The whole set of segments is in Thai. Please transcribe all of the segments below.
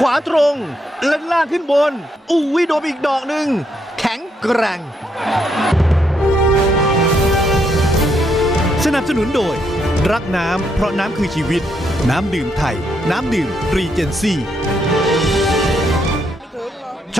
ขวาตรงเล่นล่างขึ้นบน อู้วิโดมอีกดอกหนึ่งแข็งแกร่ง สนับสนุนโดย รักน้ำเพราะน้ำคือชีวิต น้ำดื่มไทย น้ำดื่มรีเจนซี่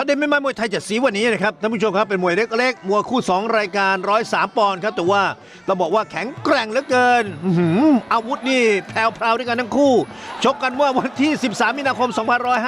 ช็อตเด่นไม่ไม้มวยไทยเจ็ดสีวันนี้นะครับท่านผู้ชมครับเป็นมวยเล็กๆมวยคู่ 2 รายการ 103 ปอนด์ครับแต่ว่าเราบอกว่าแข็งแกร่งเหลือเกินอาวุธนี่แพรวๆด้วยกันทั้งคู่ ชกกันเมื่อวันที่ 13 มีนาคม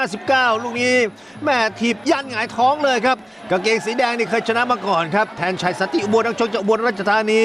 2559 ลูกนี้แม่ถีบยันหงายท้องเลยครับกางเกงสีแดงนี่เคยชนะมาก่อนครับแทนชัยสติอุบลนักชกจากอุบลราชธานี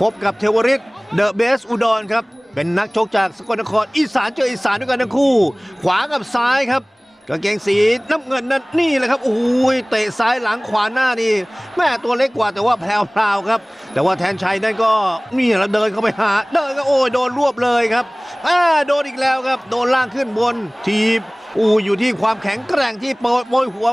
พบกับเทวริศเดอะเบสอุดรครับเป็นนักชกจากสกลนครอีสานเจออีสานด้วยกันทั้งคู่ ขวากับซ้ายครับ กางเกงสีน้ำเงินนั่นนี่แหละครับโอ้ยเตะซ้ายหลังขวาหน้านี่แม่ตัวเล็กกว่าแต่ว่าแพรวๆครับ แต่ว่าแทนชัยนั่นก็นี่แหละเดินเข้าไปหา เดินก็โอ้ยโดนรวบเลยครับอ่าโดนอีกแล้วครับ โดนล่างขึ้นบนทีบอูอยู่ที่ความแข็งแกร่งที่โปยโปยหัว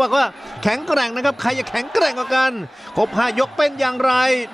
ว่าว่าแข็งแกร่งนะครับใครจะแข็งแกร่งกว่ากันครบห้ายกเป็นอย่างไร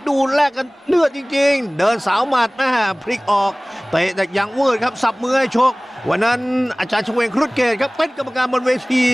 ดูแลกกันเลือดจริง ๆ เดินสาวหมัดนะฮะพลิกออกเตะแต่ย่างวืดครับสับมือให้ชก วันนั้นอาจารย์ชเวงครุฑเกตครับเป็นกรรมการบนเวที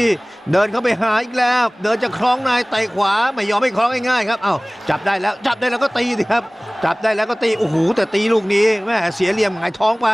เดินเข้าไปหาอีกแล้ว เดินจะคล้องนายเตะขวาไม่ยอมไม่คล้องง่ายๆครับเอ้าจับได้แล้วจับได้แล้วก็ตีสิครับ จับได้แล้วก็ตีโอ้โหแต่ตีลูกนี้แม่เสียเหลี่ยมหงายท้องไป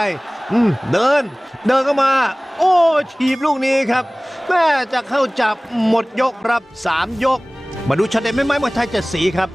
อืมเดิน เดินเข้ามา โอ้ทีบลูกนี้ครับแม่จะเข้าจับหมดยกรับสามยก มาดูชัดเด่นไม่ไม้มวยไทยเจ็ดสีครับ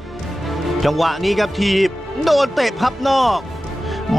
จังหวะนี้ครับทีบโดนเตะพับนอก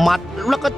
หมัดแล้วก็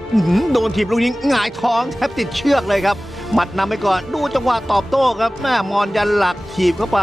โดนทีบลูกนี้หงายท้องแทบติดเชือกเลยครับ หมัดนำไปก่อนดูจังหวะตอบโต้ครับแม่มอนยันหลักถีบเข้าไป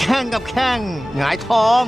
แข้งกับแข้งหงายท้อง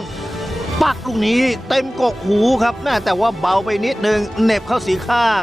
ปักลูกนี้เต็มกกหูครับแม่แต่ว่าเบาไปนิดนึงเหน็บเข้าสีข้าง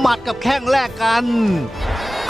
หมัดกับแข้งแลกกัน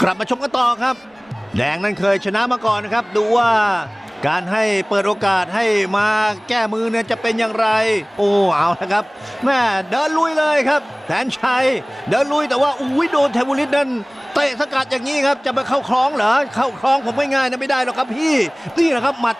กลับมาชมกันต่อครับ แดงนั้นเคยชนะมาก่อนนะครับ ดูว่า การให้เปิดโอกาสให้มาแก้มือเนี่ยจะเป็นอย่างไร โอ้เอาละครับแม่เดินลุยเลยครับแสนชัยเดินลุยแต่ว่าอุ้ยโดนเทวลิตนั้นเตะสกัดอย่างนี้ครับจะไปเข้าคล้องเหรอเข้าคล้องผมไม่ง่ายนะไม่ได้หรอกครับพี่นี่แหละครับหมัด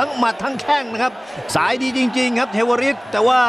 ทั้งหมัดทั้งแข้งนะครับ สายดีจริง ๆ ครับเทวริตแต่ว่า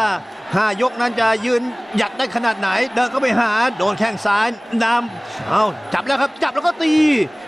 ห้ายกนั้นจะยืนหยัดได้ขนาดไหน เดินเข้าไปหาโดนแข้งซ้ายนำเอาจับแล้วครับจับแล้วก็ตี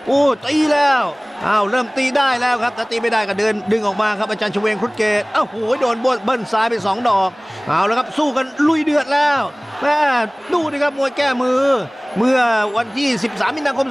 โอ้ตีแล้ว อ้าวเริ่มตีได้แล้วครับถ้าตีไม่ได้ก็เดินดึงออกมาครับอาจารย์ชเวงครุฑเกตอ้าวโหยโดนเบิ้ลซ้ายไปสองดอกเอาแล้วครับสู้กันลุยเดือดแล้วแม่ดูดิครับมวยแก้มือ เมื่อวันที่ 13มีนาคม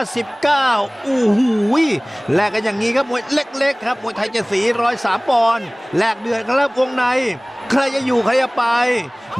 2559 อู้หูยแลกกันอย่างนี้ครับมวยเล็กๆครับมวยไทยเจ็ดสีร้อยสามปอนด์แลกเดือดครับวงใน ใครจะอยู่ใครจะไป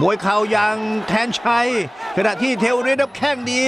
มวยเข่าอย่างแทนชัยขณะที่เทวริดับแข้งดี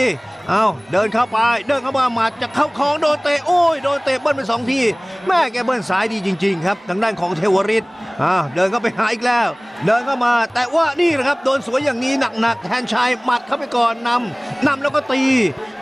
เอาเดินเข้าไป เดินเข้ามาหมัดจะเข้าคลองโดนเตะโอ้ยโดนเตะเบิ้ลไปสองทีแม่แกเบิ้ลสายดีจริงๆครับทางด้านของเทวริตอ่าเดินเข้าไปหาอีกแล้ว เดินเข้ามา แต่ว่านี่นะครับโดนสวยอย่างนี้หนักๆแทนชัยหมัดเข้าไปก่อนนำนำแล้วก็ตี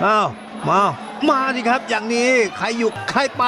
อ้าวมามาสิครับอย่างนี้ใครอยู่ใครไป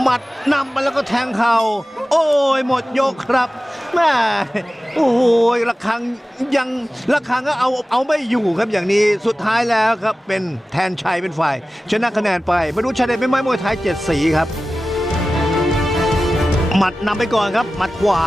หมัดนำไปแล้วก็แทงเข่าโอ้ยหมดยกครับ แม่โอ้โหระฆังยังระฆังก็เอาเอาไม่อยู่ครับอย่างนี้สุดท้ายแล้วครับเป็นแทนชัยเป็นฝ่ายชนะคะแนนไปมาดูชาเดชไม่ไม้มวยไทยเจ็ดสีครับ หมัดนำไปก่อนครับ หมัดขวา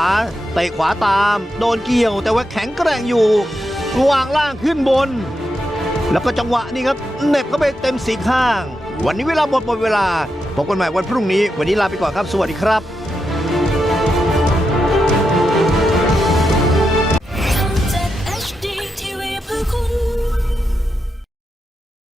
เตะขวาตาม โดนเกี่ยว แต่ว่าแข็งแกร่งอยู่วางล่างขึ้นบน แล้วก็จังหวะนี้ครับเน็บเข้าไปเต็มสีข้าง วันนี้เวลาหมดหมดเวลาพบกันใหม่วันพรุ่งนี้ วันนี้ลาไปก่อนครับ สวัสดีครับ